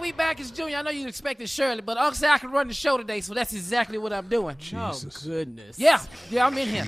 Everybody, we back. It's Junior. I know you expected Shirley, but Uncle said I can run the show today, so that's exactly what I'm doing. Oh goodness. Yeah, yeah, I'm in here.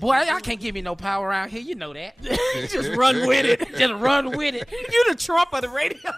Boy, I, I can't give me no power around here. You know that. Just run with it. Just run with it. You the Trump of the radio.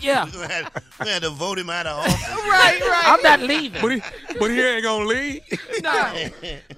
Yeah. We're gonna, we're gonna vote him out of office. right, right. I'm not leaving. But he, but he ain't gonna leave. No.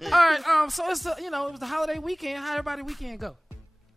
All right. Um. So it's the, you know it was the holiday weekend. How everybody weekend go?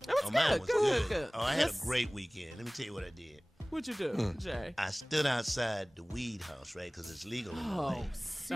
That was Oh, good, was good, good. good. Oh, I had Yes. a great weekend. Let me tell you what I did. What'd you do, Hmm. Jay? I stood outside the weed house, right? Because it's legal in LA. Oh,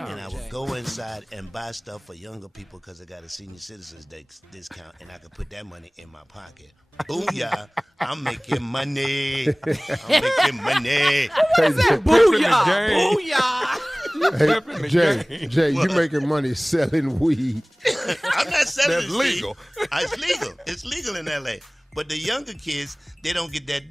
And I would Jay. go inside and buy stuff for younger people because I got a senior citizens dis- discount, and I could put that money in my pocket. Booyah! I'm making money. I'm making money. Booyah! that? Booyah! Flipping the Jay, game. Jay, you making money selling weed. I'm not selling That's it, legal. Steve. It's legal. It's legal in LA. But the younger kids, they don't get that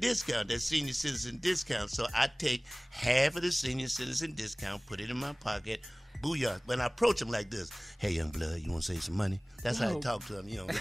discount, that senior citizen discount. So I take half of the senior citizen discount, put it in my pocket. Booyah. When I approach them like this, hey, young blood, you want to save some money? That's how I talk to them, you know.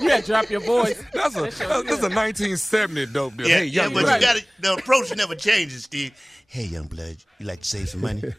You had to drop your voice. That's a that's a 1970 dope deal. Yeah, hey, yeah, young but blood. you got to the approach never changes, Steve. Hey, young blood, you like to save some money?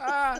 Uh,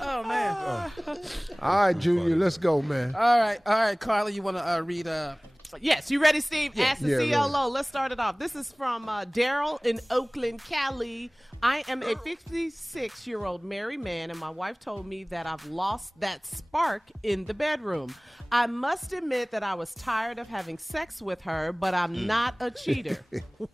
Oh man. All right, Junior, let's go, man. All right. All right, Carla. You want to uh, read? Uh, Yes, you ready, Steve? Ask the Yeah, CLO. Let's start it off. This is from uh, Daryl in Oakland, Cali. I am a 56 year old married man, and my wife told me that I've lost that spark in the bedroom. I must admit that I was tired of having sex with her, but I'm not a cheater.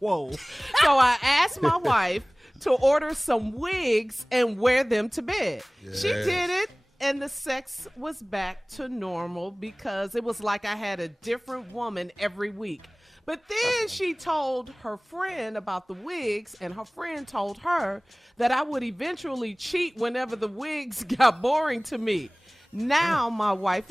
Whoa. So I asked my wife to order some wigs and wear them to bed. She did it and the sex was back to normal because it was like I had a different woman every week. But then uh-huh. she told her friend about the wigs, and her friend told her that I would eventually cheat whenever the wigs got boring to me. Now my wife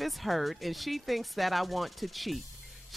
is hurt, and she thinks that I want to cheat.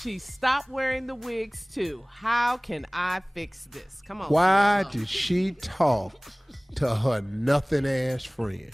She stopped wearing the wigs too. How can I fix this? Come on. Why CLO. did she talk to her nothing ass friend.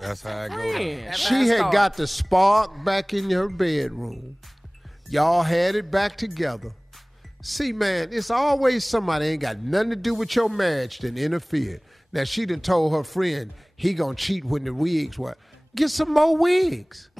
That's how I go. She had got the spark back in her bedroom. Y'all had it back together. See, man, it's always somebody ain't got nothing to do with your marriage that interfered. Now she done told her friend he gonna cheat when the wigs were. Get some more wigs.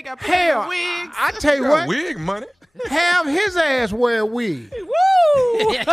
They got Hell, plenty of wigs. I tell you Got what, wig money. have his ass wear a wig. Woo!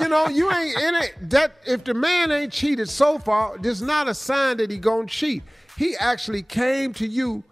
You know, you ain't in it. That if the man ain't cheated so far, there's not a sign that he gonna cheat. He actually came to you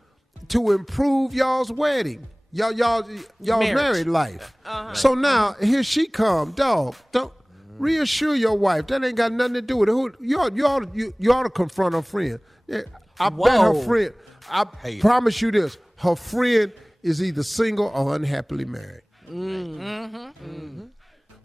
to improve y'all's wedding, y'all y'all y'all Marriage. married life. Uh-huh. So now here she come, dog. Don't reassure your wife that ain't got nothing to do with it. Who you ought, you ought, you, you ought to confront her friend. Yeah, I bet her friend. I Hate promise you this: her friend is either single or unhappily married. Mm-hmm.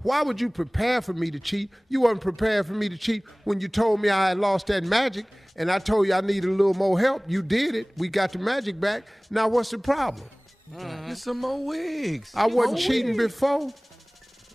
Why would you prepare for me to cheat? You wasn't prepared for me to cheat when you told me I had lost that magic and I told you I needed a little more help. You did it. We got the magic back. Now what's the problem? Mm. Get some more wigs. I wasn't cheating before.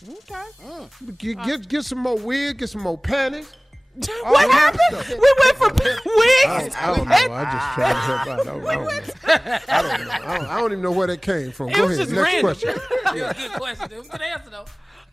okay. Mm. Get, get, get some more wig, get some more panties. All What oh, that happened? stuff. We went from I wigs. don't, I don't know. I just trying to help out. I don't, I don't know. I don't know. I don't, I don't even know where that came from. It Go was ahead. just Next random. question. Yeah, good question. It was a good answer though.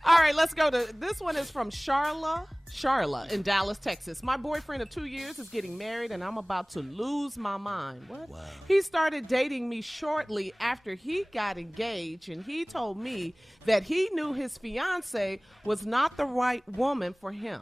All right, let's go to this one is from Charla, Charla in Dallas, Texas. My boyfriend of two years is getting married, and I'm about to lose my mind. What? He started dating me shortly after he got engaged, and he told me that he knew his fiance was not the right woman for him.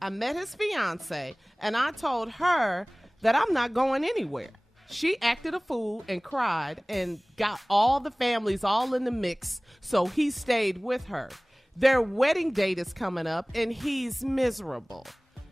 I met his fiance, and I told her that I'm not going anywhere. She acted a fool and cried and got all the families all in the mix, so he stayed with her. Their wedding date is coming up, and he's miserable.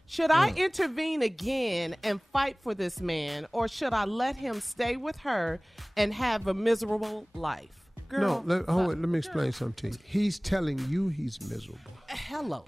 Should I mm. intervene again and fight for this man, or should I let him stay with her and have a miserable life? No, Girl, let, hold on, let me explain something to you. He's telling you he's miserable. hello.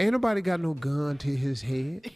Ain't nobody got no gun to his head.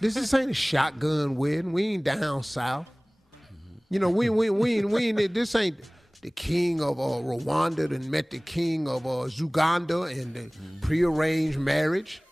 This this ain't a shotgun wedding. We ain't down south. You know, we we we ain't, we ain't this ain't the king of uh, Rwanda and met the king of uh, Zuganda and the prearranged marriage.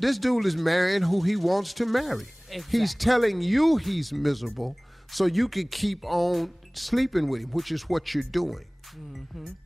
This dude is marrying who he wants to marry. He's telling you he's miserable so you can keep on sleeping with him, which is what you're doing.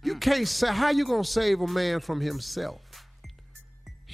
You can't say how you gonna save a man from himself.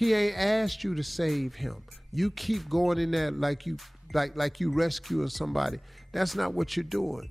He ain't asked you to save him. You keep going in there like you like like you rescuing somebody. That's not what you're doing.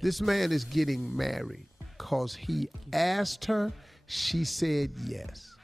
This man is getting married cause he asked her, she said yes.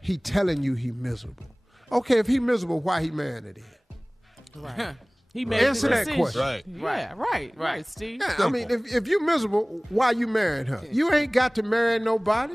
He telling you he miserable. Okay, if he miserable, why he married it then? Right. He made Answer that decision. question. Right. Yeah, right, right, Steve. Yeah, I mean, if, if you miserable, why you marrying her? You ain't got to marry nobody.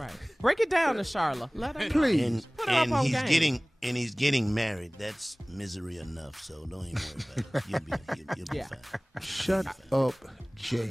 Right. Right. Break it down to Charlotte. Let her. Please. And, Put her up on he's game. getting and he's getting married. That's misery enough. So don't even worry about it. You'll be, you'll, you'll be Yeah. fine. Shut up, Jay.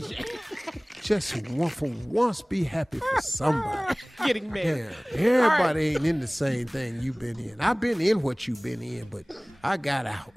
Just one for once, be happy for somebody. Getting married. Damn, everybody ain't in the same thing you've been in. I've been in what you've been in, but I got out.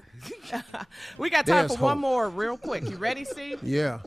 We got time There's for one more real quick. You ready, Steve? Yeah.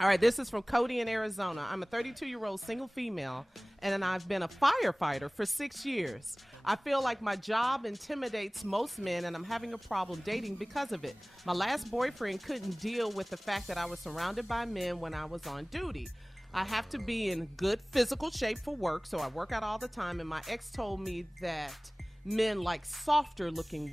All right, this is from Cody in Arizona. I'm a 32 year old single female, and I've been a firefighter for six years. I feel like my job intimidates most men, and I'm having a problem dating because of it. My last boyfriend couldn't deal with the fact that I was surrounded by men when I was on duty. I have to be in good physical shape for work, so I work out all the time, and my ex told me that men like softer looking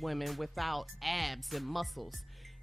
women without abs and muscles.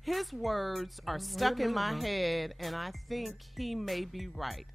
His words are mm-hmm. stuck in my mm-hmm. head, and I think he may be right.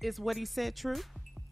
Is what he said true?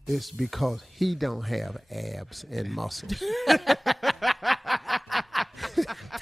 It's because he don't have abs and muscles.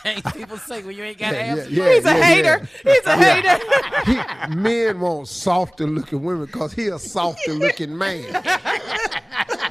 Things people say when you ain't got Yeah, abs. yeah, He's a yeah, hater. yeah. He's a hater. He, men want softer looking women because he a softer looking man.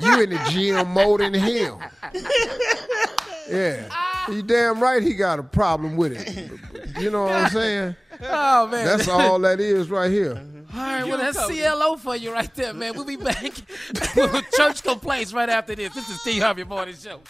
you in the gym more than him. Yeah. You damn right he got a problem with it. You know what I'm saying? Oh man. That's all that is right here. All right, well, that's CLO for you right there, man. We'll be back with church complaints right after this. This is Steve Harvey Morning Show.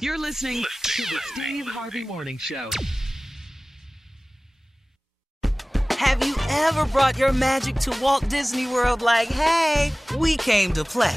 You're listening to the Steve Harvey Morning Show. Have you ever brought your magic to Walt Disney World like, hey, we came to play?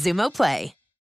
Xumo Play.